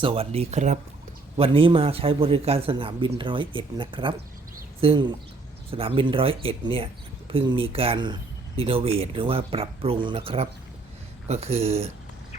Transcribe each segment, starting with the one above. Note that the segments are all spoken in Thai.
สวัสดีครับ วันนี้มาใช้บริการสนามบินร้อยเอ็ดนะครับ ซึ่งสนามบินร้อยเอ็ดเนี่ยเพิ่งมีการรีโนเวทหรือว่าปรับปรุงนะครับ ก็คือ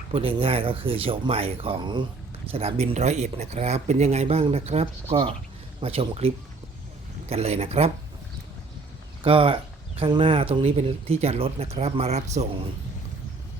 พูดง่ายๆก็คือโฉมใหม่ของสนามบินร้อยเอ็ดนะครับ เป็นยังไงบ้างนะครับ ก็มาชมคลิปกันเลยนะครับ ก็ข้างหน้าตรงนี้เป็นที่จอดรถนะครับ มารับส่ง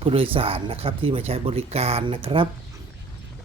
ผู้โดยสารนะครับที่มาใช้บริการนะครับ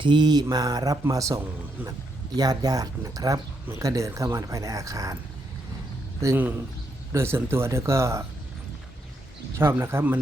ที่มารับมาส่งญาติญาตินะครับ มันก็เดินเข้ามาภายในอาคาร ซึ่งโดยส่วนตัวด้วยก็ชอบนะครับมัน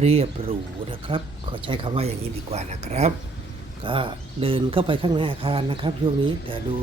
เรียบหรูนะครับ ขอใช้คำว่าอย่างนี้ดีกว่านะครับ ก็เดินเข้าไปข้างในอาคารนะครับช่วงนี้แต่ดู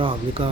รอบๆนี่ก็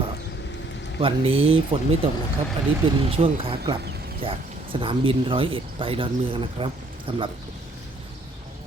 วันนี้ฝนไม่ตกนะครับ อันนี้เป็นช่วงขากลับจากสนามบินร้อยเอ็ดไปดอนเมืองนะครับสำหรับ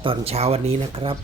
ตอนเช้าวันนี้นะครับ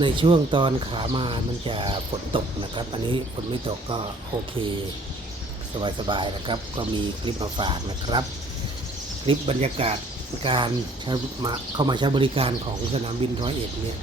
ในช่วงตอนขามามันจะฝนตกนะครับ อันนี้ฝนไม่ตกก็โอเค สบายๆนะครับ ก็มีคลิปมาฝากนะครับ คลิปบรรยากาศการใช้มาเข้ามาใช้บริการของสนามบินร้อยเอ็ดเนี่ย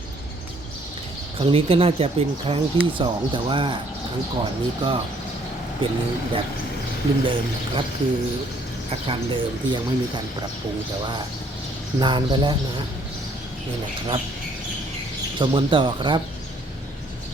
ครั้งนี้ก็น่าจะเป็นครั้งที่สองแต่ว่าครั้งก่อนนี้ก็เป็นแบบรุ่นเดิมนะครับคืออาคารเดิมที่ยังไม่มีการปรับปรุงแต่ว่านานไปแล้วนะฮะนี่นะครับ ชมกันต่อครับ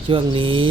ช่วงนี้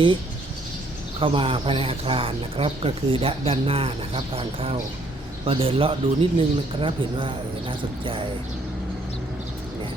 เข้ามาภายในอาคารนะครับ ก็คือดด้านหน้านะครับทางเข้าก็เดินเลาะดูนิดนึงนะครับ เห็นว่าเออน่าสนใจเนี่ย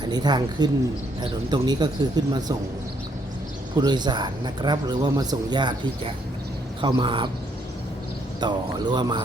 อันนี้ทางขึ้นถนนตรงนี้ก็คือขึ้นมาส่งผู้โดยสารนะครับ หรือว่ามาส่งญาติที่จะเข้ามาต่อหรือว่ามา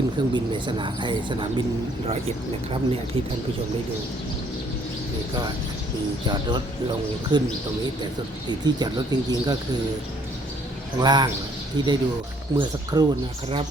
ขึ้นเครื่องบินในสนามไอสนามบินร้อยเอ็ดนะครับเนี่ยที่ท่านผู้ชมได้ดูนี่ก็มีจอดรถลงขึ้นตรงนี้แต่สุดที่จอดรถจริงๆก็คือข้างล่างที่ได้ดูเมื่อสักครู่นะครับ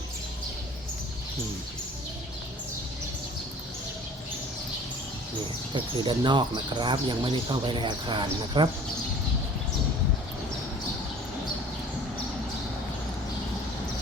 นี่ก็คือด้านนอกนะครับ ยังไม่ได้เข้าไปในอาคารนะครับ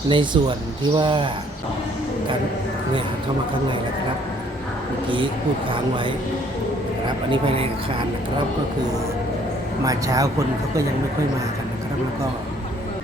ในส่วนที่ว่าการเนี่ยเข้ามาข้างในแล้วครับเมื่อกี้พูดค้างไว้นะครับอันนี้ภายในอาคารนะครับก็คือมาเช้าคนเขาก็ยังไม่ค่อยมากันนะครับแล้วก็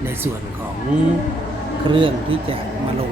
ในส่วนของเครื่องที่จะมาลง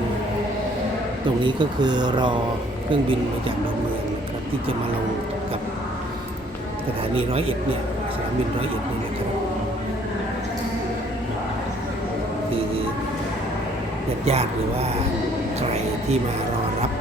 ตรงนี้ก็คือรอเครื่องบินมาจากดอนเมืองครับที่จะมาลงกับสถานีร้อยเอ็ดเนี่ยสนามบินร้อยเอ็ดเนี่นะครับคือ ญาติญาติหรือว่าใครที่มารอรับ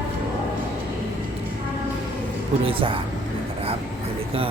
ผู้โดยสารนะครับอันนี้ก็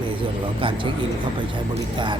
ในส่วนของการเช็คอินเข้าไปใช้บริการ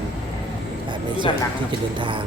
ในส่วนที่จะเดินทาง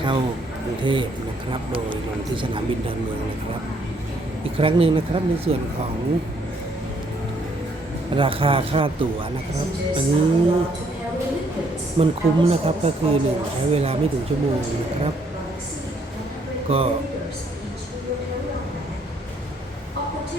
เข้ากรุงเทพนะครับ โดยลงที่สนามบินดอนเมืองนะครับ อีกครั้งหนึ่งนะครับในส่วนของราคาค่าตั๋วนะครับอันนี้มันคุ้มนะครับก็คือหนึ่งใช้เวลาไม่ถึงชั่วโมงนะครับ ก็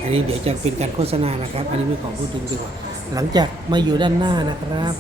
อันนี้เดี๋ยวจะเป็นการโฆษณานะครับ อันนี้ไม่ขอพูดถึงดีกว่า หลังจากมาอยู่ด้านหน้านะครับ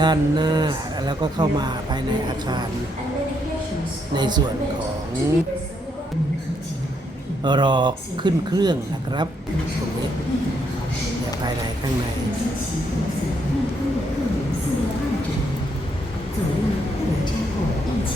ด้านหน้าแล้วก็เข้ามาภายในอาคาร ในส่วนของรอขึ้นเครื่องนะครับตรงนี้ภายในข้างใน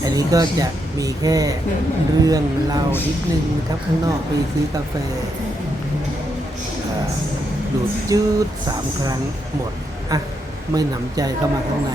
อันนี้ก็จะมีแค่เรื่องเล่านิดนึงนะครับข้างนอกไปซื้อกาแฟดูดจืดสามครั้งหมดอะไม่หนำใจเข้ามาข้างใน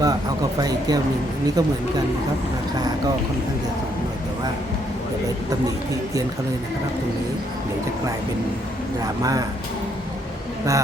ก็เอากาแฟอีกแก้วหนึ่งอันนี้ก็เหมือนกันครับ ราคาก็ค่อนข้างจะสูงหน่อยแต่ว่าอย่าไปตำหนิที่เตียนเขาเลยนะครับตรงนี้เดี๋ยวจะกลายเป็นดราม่าก็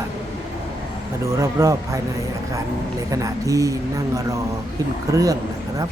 มาดูรอบๆภายในอาคารในขณะที่นั่งรอขึ้นเครื่องนะครับ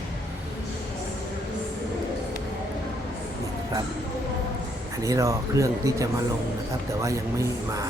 นี่ครับ อันนี้รอเครื่องที่จะมาลงนะครับ แต่ว่ายังไม่มา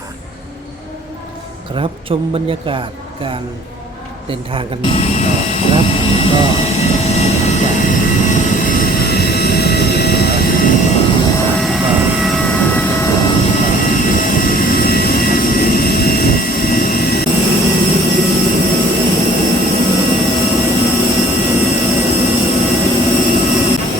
ครับชมบรรยากาศการเดินทางกันต่อครับก็จาก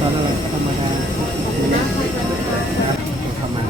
ซอสอะไรธรรมดาตัเข้ามา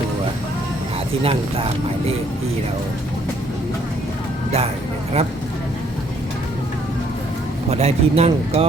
ตัวหาที่นั่งตามหมายเลขที่เราได้นะครับ พอได้ที่นั่งก็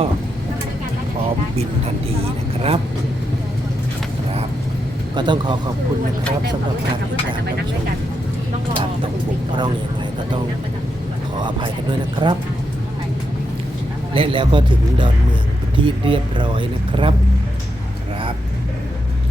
พร้อมบินทันทีนะครับครับ ก็ต้องขอขอบคุณนะครับสำหรับการติดตามรับชมการตกบกร่องอย่างไรก็ต้องขออภัยกันด้วยนะครับ และแล้วก็ถึงดอนเมือง ที่เรียบร้อยนะครับครับ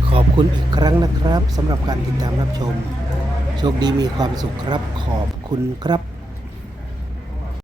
ขอบคุณอีกครั้งนะครับสำหรับการติดตามรับชม โชคดีมีความสุขครับขอบคุณครับ